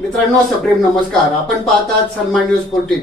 मित्रांनो सप्रेम नमस्कार. आपण पाहतात सन्मान न्यूज फोर्टीन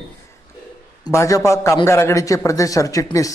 भाजपा कामगार आघाडीचे प्रदेश सरचिटणीस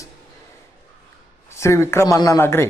श्री विक्रम अण्णा नागरे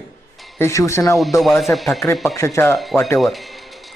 हे शिवसेना उद्धव बाळासाहेब ठाकरे पक्षाच्या वाटेवर.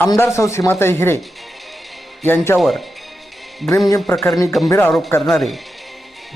आमदार सौ सीमाताई हिरे यांच्यावर ग्रिमजिम प्रकरणी गंभीर आरोप करणारे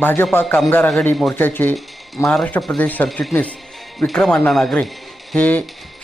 भाजपा कामगार आघाडी मोर्चाचे महाराष्ट्र प्रदेश सरचिटणीस विक्रमांना नागरे हे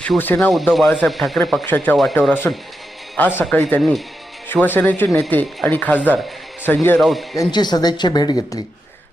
शिवसेना उद्धव बाळासाहेब ठाकरे पक्षाच्या वाटेवर असून आज सकाळी त्यांनी शिवसेनेचे नेते आणि खासदार संजय राऊत यांची सदैच्छे भेट घेतली.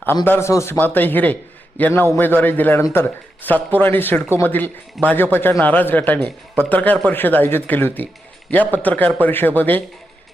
आमदार सौ सीमाताई हिरे यांना उमेदवारी दिल्यानंतर सातपूर आणि सिडकोमधील भाजपच्या नाराज गटाने पत्रकार परिषद आयोजित केली होती. या पत्रकार परिषदेमध्ये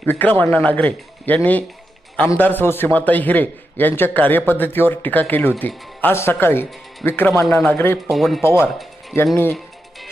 विक्रम अण्णा नागरे यांनी आमदार सौ सीमाताई हिरे यांच्या कार्यपद्धतीवर टीका केली होती. आज सकाळी विक्रम अण्णा नागरे पवन पवार यांनी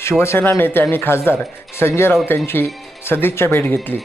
शिवसेना नेते आणि खासदार संजय राऊत यांची सदिच्छा भेट घेतली.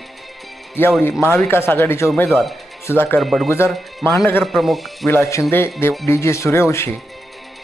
यावेळी महाविकास आघाडीचे उमेदवार सुधाकर बडगुजर महानगर प्रमुख विलास शिंदे देव डी जी सूर्यवंशी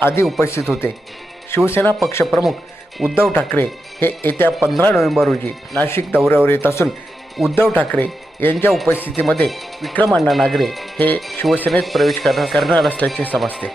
आदी उपस्थित होते. शिवसेना पक्षप्रमुख उद्धव ठाकरे हे येत्या पंधरा नोव्हेंबर रोजी नाशिक दौऱ्यावर येत असून उद्धव ठाकरे यांच्या उपस्थितीमध्ये विक्रमांना नागरे हे शिवसेनेत प्रवेश करणार करणार असल्याचे समजते.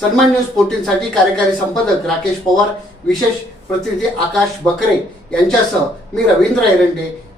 सन्मान न्यूज फोर्टीनसाठी कार्यकारी संपादक राकेश पवार विशेष प्रतिनिधी आकाश बकरे यांच्यासह मी रवींद्र एरंडे